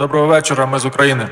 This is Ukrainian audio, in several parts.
Доброго вечора, ми з України.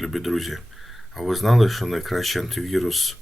Любі друзі, а ви знали, що найкращий антивірус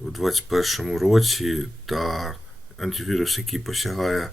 у 2021 році та антивірус, який посягає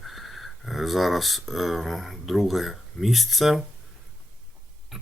е, зараз е, друге місце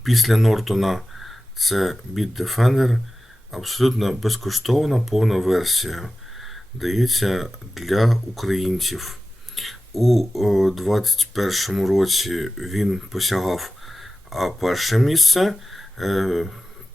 після Нортона, це Bitdefender. Абсолютно безкоштовна повна версія. Дається для українців. У 2021 році він посягав перше місце, е,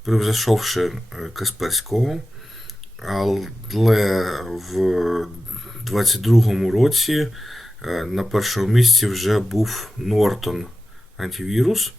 превзошовши е, Касперського. Але в 2022 році е, на першому місці вже був Norton антивірус,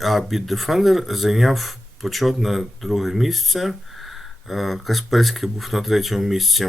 а Bitdefender зайняв почетне друге місце. Касперський був на третьому місці.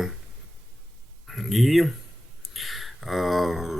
І е,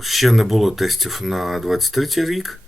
ще не було тестів на 23 рік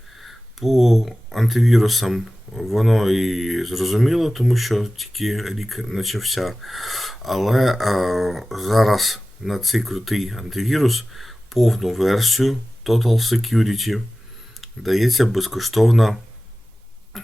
по антивірусам. Воно і зрозуміло, тому що тільки рік почався. Але е, зараз на цей крутий антивірус повну версію Total Security дається безкоштовна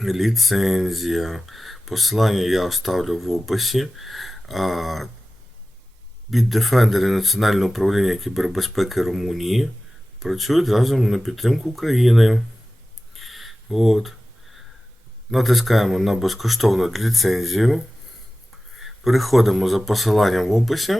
ліцензія. Посилання я оставлю в описі. Bitdefender і Національне управління кібербезпеки Румунії працюють разом на підтримку України. От. Натискаємо на безкоштовну ліцензію. Переходимо за посиланням в описі.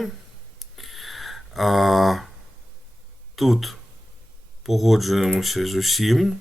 А, тут погоджуємося з усім.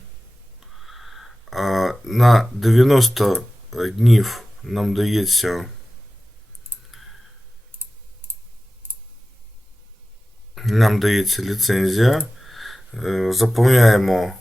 А, на 90 днів нам дається нам дається ліцензія. Е, Заповняємо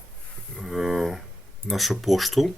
е, нашу пошту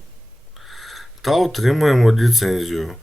та отримуємо ліцензію.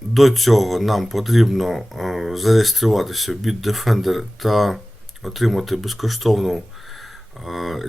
До цього нам потрібно е, зареєструватися в Bitdefender та отримати безкоштовну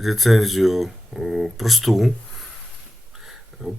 ліцензію просту.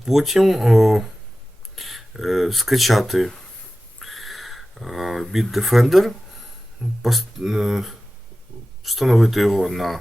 Потім скачати Bitdefender, встановити його на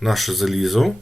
наше залізо,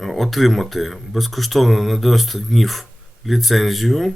е, отримати безкоштовно на 90 днів ліцензію,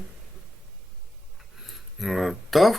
е, та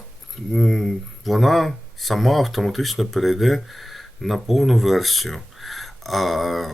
вона сама автоматично перейде на повну версію. А,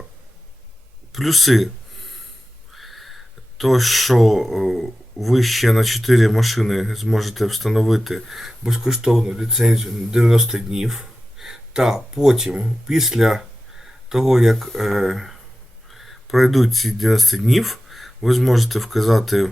плюси то, що е, ви ще на 4 машини зможете встановити безкоштовну ліцензію на 90 днів. Та потім, після того, як е, пройдуть ці 90 днів, ви зможете вказати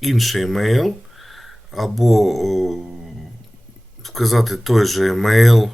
інший емейл або о, вказати той же емейл,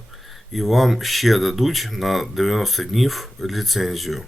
і вам ще дадуть на 90 днів ліцензію.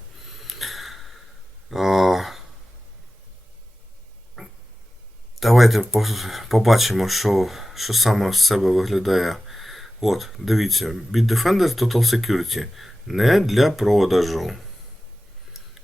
Давайте побачимо, що, що саме з себе виглядає. От, дивіться, Bitdefender Total Security не для продажу.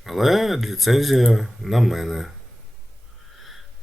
Але ліцензія на мене.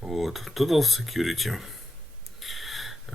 От, Total Security.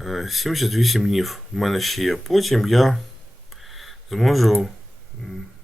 Е, 78 днів в мене ще є. Потім я зможу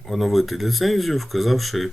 оновити ліцензію, вказавши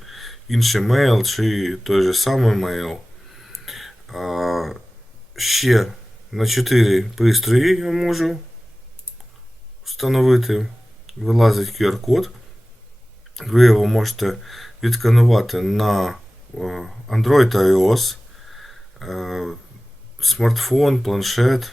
інший мейл чи той же самий мейл. Ще на 4 пристрої я можу встановити. Вилазить QR-код. Ви його можете відсканувати на е, Android iOS, е, смартфон, планшет,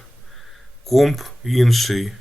комп інший.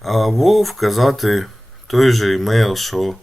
Або вказати той же емейл, що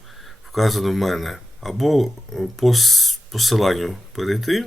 вказано в мене. Або е, по посиланню перейти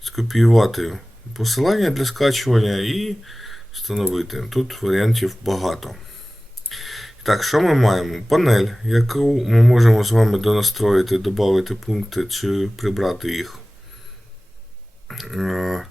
скопіювати посилання для скачування і встановити. Тут варіантів багато. Так, що ми маємо? Панель, яку ми можемо з вами донастроїти, додати пункти чи прибрати їх. Е,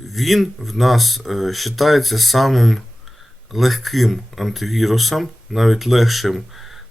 Він в нас е, вважається самим легким антивірусом, навіть легшим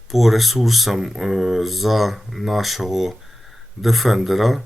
по ресурсам е, за нашого Defender е,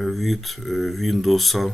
від е, Windows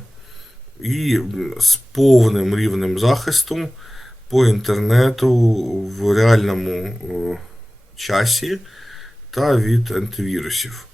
і з повним рівнем захисту по інтернету в реальному часі та від антивірусів.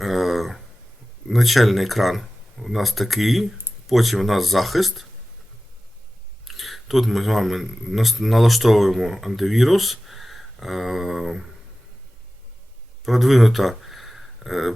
Е, Начальний екран у нас такий, потім у нас захист. Тут ми з вами налаштовуємо антивірус. Е, Продвинута, е,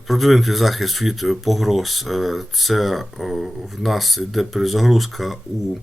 продвинутий захист від погроз. е, Це в нас йде перезагрузка у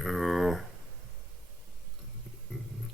е,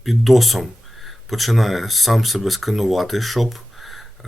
під досом починає сам себе сканувати, щоб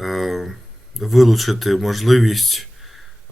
е, вилучити можливість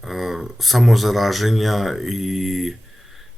е, самозараження і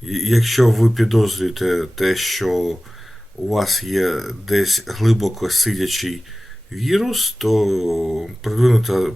якщо ви підозрюєте те, що у вас є десь глибоко сидячий вірус, то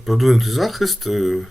продвинутий захист е,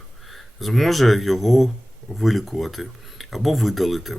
зможе його вилікувати або видалити.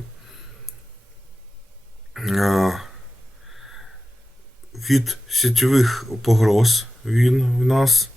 Е, Від сітєвих погроз він в нас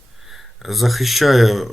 захищає е,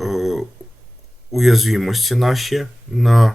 уязвимості наші на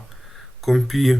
компі,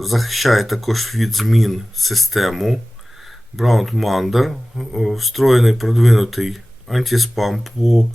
захищає також від змін систему. Brown Mander, е, встроєний продвинутий антиспам по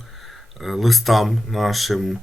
е, листам нашим.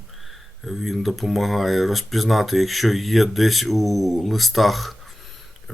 Він допомагає розпізнати, якщо є десь у листах е,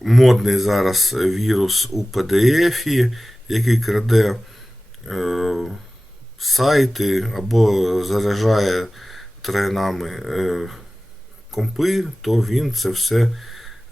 модний зараз вірус у PDF, який краде сайти або заражає тренами компи, то він це все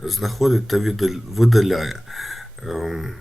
знаходить та видаляє. Ем,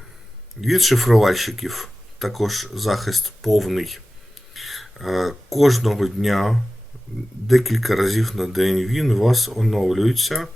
Від шифрувальщиків також захист повний. Е, Кожного дня, декілька разів на день, він у вас оновлюється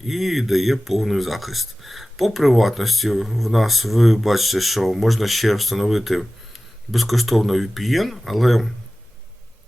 і дає повний захист. По приватності, в нас ви бачите, що можна ще встановити безкоштовно VPN, але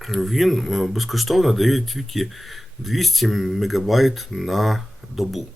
він е, безкоштовно дає тільки 200 МБ на добу.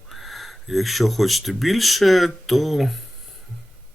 Якщо хочете більше, то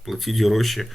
платіть гроші.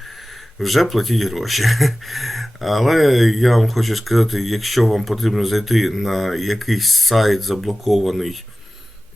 Вже платіть гроші. Але я вам хочу сказати, якщо вам потрібно зайти на якийсь сайт заблокований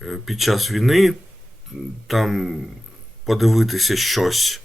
е, під час війни, там подивитися щось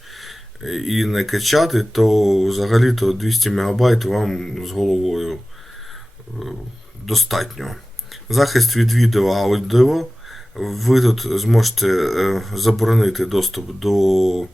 е, і не качати, то взагалі-то 200 МБ вам з головою е, достатньо. Захист від відео аудіо. Ви тут зможете е, заборонити доступ до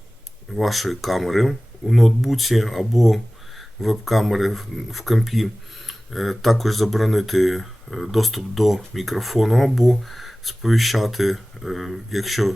вашої камери у ноутбуці або веб-камери в- компі. Е, Також заборонити е, доступ до мікрофону або сповіщати, якщо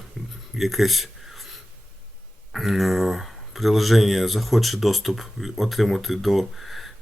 якесь приложення захоче доступ отримати до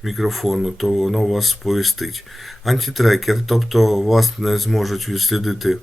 мікрофону, то воно вас сповістить. Антитрекер, тобто вас не зможуть відслідити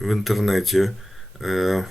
в інтернеті. Е,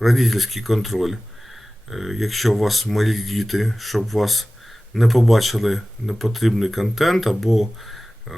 Родительський контроль. Е, Якщо у вас малі діти, щоб вас не побачили непотрібний контент, або е,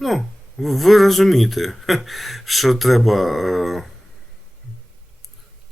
ну, ви- розумієте, що треба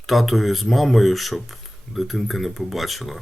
татові з мамою, щоб дитинка не побачила.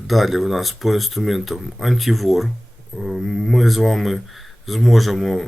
Далі в нас по інструментам антивор. Е, Ми з вами зможемо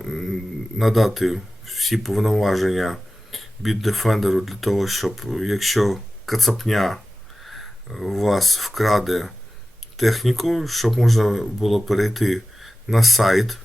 надати всі повноваження Bitdefender для того, щоб якщо кацапня вас вкраде техніку, щоб можна було перейти на сайт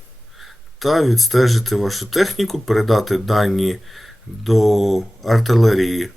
та відстежити вашу техніку, передати дані до артилерії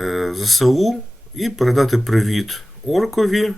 е, ЗСУ і передати привіт оркові,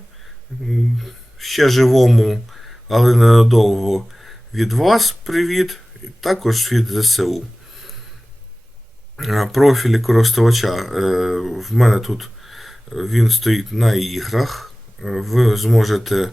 ще живому, але ненадовго від вас привіт, також від ЗСУ. Профілі користувача е, в мене тут він стоїть на іграх. Ви зможете е,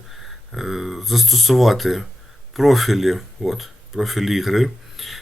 застосувати профілі, от, профіль ігри.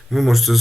Ви можете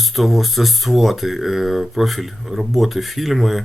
застосувати е, профіль роботи, фільми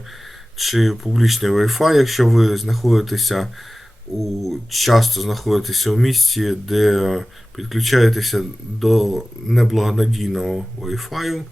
чи публічний Wi-Fi, якщо ви знаходитеся у часто знаходитеся у місці, де підключаєтеся до неблагонадійного Wi-Fi.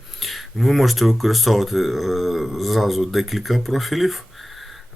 Ви можете використовувати е, зразу декілька профілів.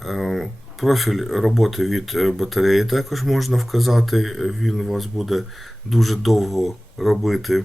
Е, Профіль роботи від е, батареї також можна вказати. Він у вас буде дуже довго робити.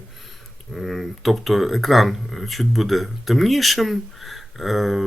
Тобто екран чуть буде темнішим, е,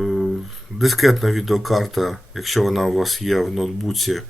дискретна відеокарта, якщо вона у вас є в ноутбуці,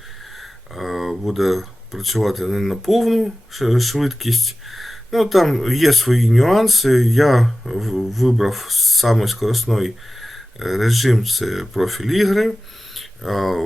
буде працювати не на повну швидкість. Ну, там є свої нюанси. Я вибрав самий скоросний е, режим це профіль ігри.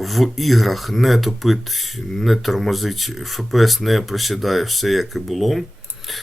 В іграх не топить, не тормозить, FPS не просідає все як і було.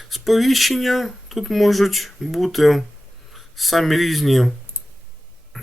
Сповіщення тут можуть бути самі різні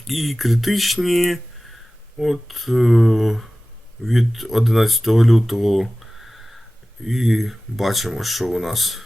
і критичні. От е, від 11 лютого. І бачимо, що у нас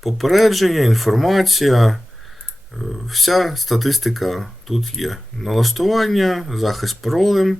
попередження, інформація. Е, Вся статистика тут є. Налаштування, захист паролем.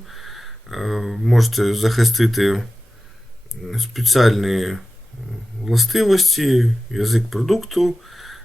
Е, Можете захистити спеціальні властивості, язик продукту.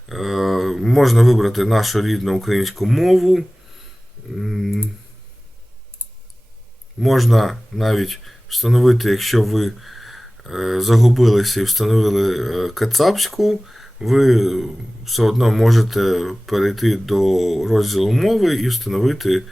Е, Можна вибрати нашу рідну українську мову. Можна навіть встановити, якщо ви е, загубилися і встановили е, кацапську, ви все одно можете перейти до розділу мови і встановити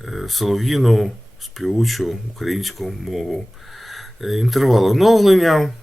е, солов'їну співучу українську мову. Інтервал оновлення.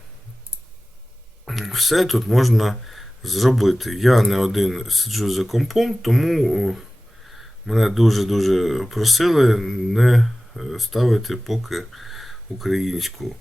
Все тут можна зробити. Я не один сиджу за компом, тому мене дуже-дуже просили не ставити поки українську.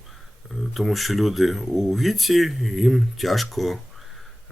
Е, Тому що люди у віці, їм тяжко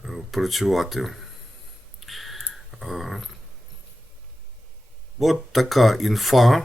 е, працювати. От така інфа.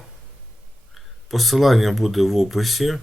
Посилання буде в описі.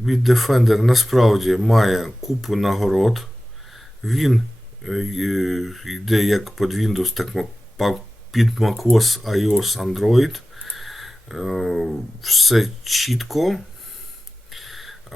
Bitdefender насправді має купу нагород. Він е, е, йде як під Windows, так під macOS, iOS, Android. Е, Все чітко.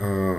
Е,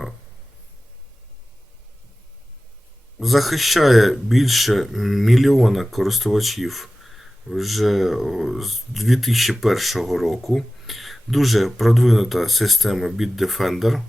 Захищає більше мільйона користувачів вже з 2001 року. Дуже продвинута система Bitdefender.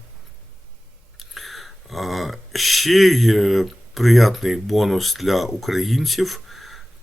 Ще є приятний бонус для українців.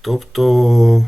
Тобто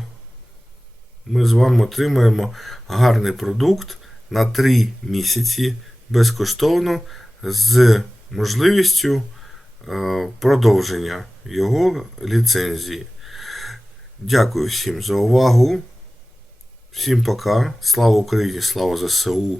ми з вами отримаємо гарний продукт на 3 місяці безкоштовно з можливістю е, продовження його ліцензії. Дякую всім за увагу. Всім пока. Слава Україні, слава ЗСУ.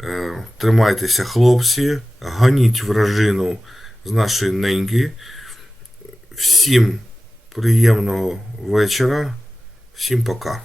Е, Тримайтеся, хлопці. Ганіть вражину з нашої неньки. Всім приємного вечора. Всім пока.